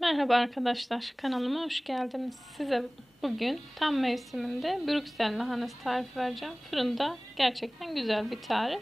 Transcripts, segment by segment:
Merhaba arkadaşlar, kanalıma hoş geldiniz. Size bugün tam mevsiminde Brüksel lahanası tarifi vereceğim. Fırında gerçekten güzel bir tarif.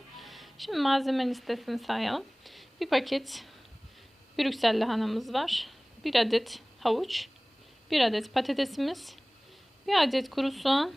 Şimdi malzeme listesini sayalım. Bir paket Brüksel lahanamız var. Bir adet havuç, bir adet patatesimiz, bir adet kuru soğan,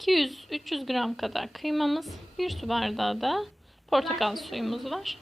200-300 gram kadar kıymamız, bir su bardağı da portakal suyumuz var.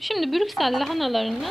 Şimdi Brüksel lahanalarını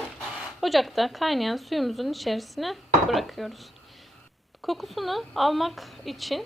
ocakta kaynayan suyumuzun içerisine bırakıyoruz. Kokusunu almak için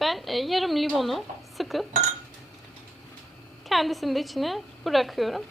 ben e, yarım limonu sıkıp kendisini de içine bırakıyorum.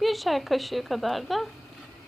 Bir çay kaşığı kadar da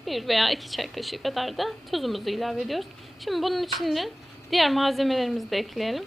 bir veya iki çay kaşığı kadar da tuzumuzu ilave ediyoruz. Şimdi bunun içine diğer malzemelerimizi de ekleyelim.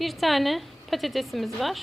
Bir tane patatesimiz var.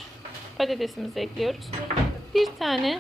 Patatesimizi ekliyoruz. Bir tane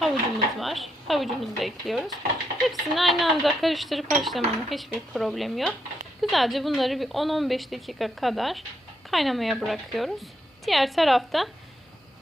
havucumuz var. Havucumuzu da ekliyoruz. Hepsini aynı anda karıştırıp haşlamanın hiçbir problemi yok. Güzelce bunları bir 10-15 dakika kadar kaynamaya bırakıyoruz. Diğer tarafta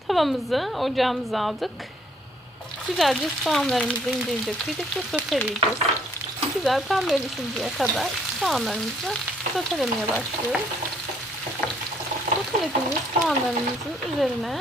tavamızı ocağımıza aldık. Güzelce soğanlarımızı ince ince kıydık ve soteleyeceğiz. Güzel pembeleşinceye kadar soğanlarımızı sotelemeye başlıyoruz. Sotelediğimiz soğanlarımızın üzerine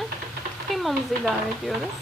kıymamızı ilave ediyoruz.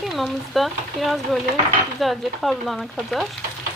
Kıymamız da biraz böyle güzelce kavrulana kadar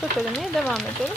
sotelemeye devam edelim.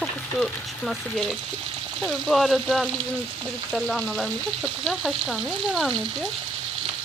Kokusu çıkması gerekiyor. Tabi bu arada bizim brüksel lahanalarımız da çok güzel haşlanmaya devam ediyor.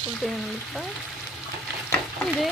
Burada yanımızda. Şimdi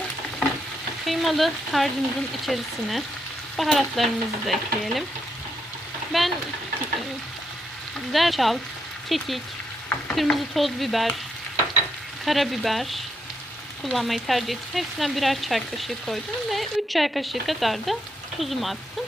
kıymalı harcımızın içerisine baharatlarımızı da ekleyelim. Ben e, zerçal, kekik, kırmızı toz biber, karabiber, kullanmayı tercih ettim. Hepsinden birer çay kaşığı koydum ve 3 çay kaşığı kadar da tuzumu attım.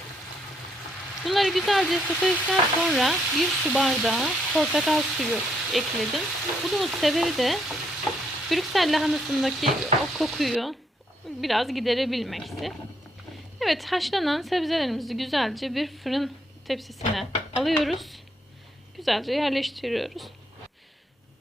Bunları güzelce soteledikten sonra bir su bardağı portakal suyu ekledim. Bunun sebebi de Brüksel lahanasındaki o kokuyu biraz giderebilmekti. Evet haşlanan sebzelerimizi güzelce bir fırın tepsisine alıyoruz. Güzelce yerleştiriyoruz.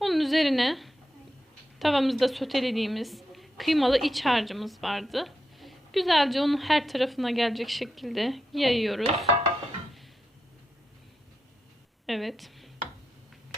Onun üzerine tavamızda sotelediğimiz kıymalı iç harcımız vardı. Güzelce onu her tarafına gelecek şekilde yayıyoruz. Evet.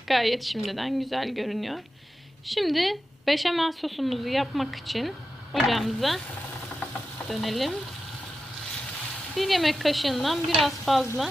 Gayet şimdiden güzel görünüyor. Şimdi beşamel sosumuzu yapmak için ocağımıza dönelim. Bir yemek kaşığından biraz fazla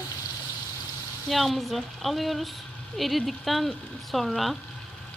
yağımızı alıyoruz. Eridikten sonra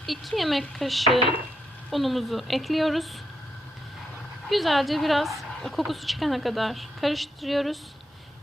2 yemek kaşığı unumuzu ekliyoruz. Güzelce biraz kokusu çıkana kadar karıştırıyoruz.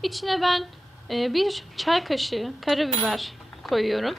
İçine ben e, bir çay kaşığı karabiber koyuyorum.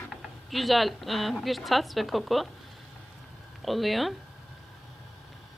Güzel e, bir tat ve koku oluyor.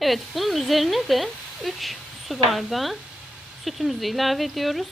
Evet bunun üzerine de 3 su bardağı sütümüzü ilave ediyoruz.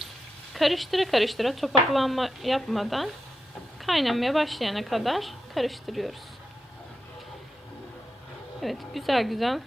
Karıştıra karıştıra topaklanma yapmadan kaynamaya başlayana kadar karıştırıyoruz. Evet güzel güzel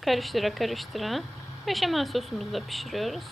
karıştıra karıştıra beşamel sosumuzu da pişiriyoruz.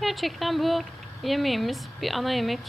Gerçekten bu yemeğimiz bir ana yemek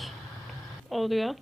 oluyor.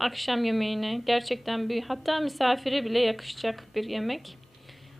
Akşam yemeğine gerçekten bir hatta misafire bile yakışacak bir yemek.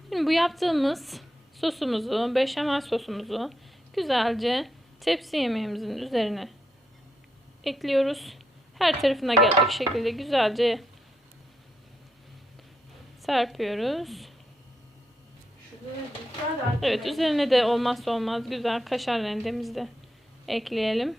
Şimdi bu yaptığımız sosumuzu, beşamel sosumuzu güzelce tepsi yemeğimizin üzerine ekliyoruz. Her tarafına gelecek şekilde güzelce serpiyoruz. Evet üzerine de olmazsa olmaz güzel kaşar rendemizi de ekleyelim.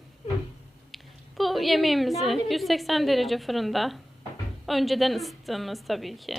Bu yemeğimizi 180 derece fırında önceden ısıttığımız tabii ki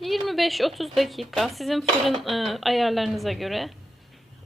25-30 dakika sizin fırın e, ayarlarınıza göre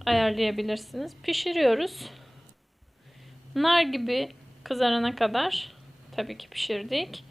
ayarlayabilirsiniz. Pişiriyoruz. Nar gibi kızarana kadar tabii ki pişirdik.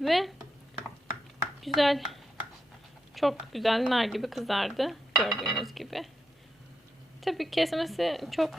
Ve güzel çok güzel nar gibi kızardı gördüğünüz gibi. Tabii kesmesi çok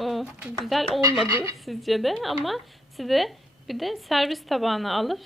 o, güzel olmadı sizce de ama size bir de servis tabağına alıp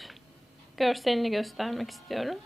görselini göstermek istiyorum.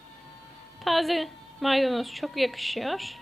Taze maydanoz çok yakışıyor.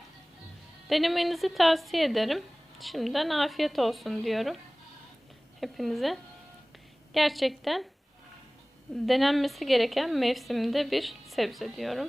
Denemenizi tavsiye ederim. Şimdiden afiyet olsun diyorum. Hepinize. Gerçekten denenmesi gereken mevsiminde bir sebze diyorum.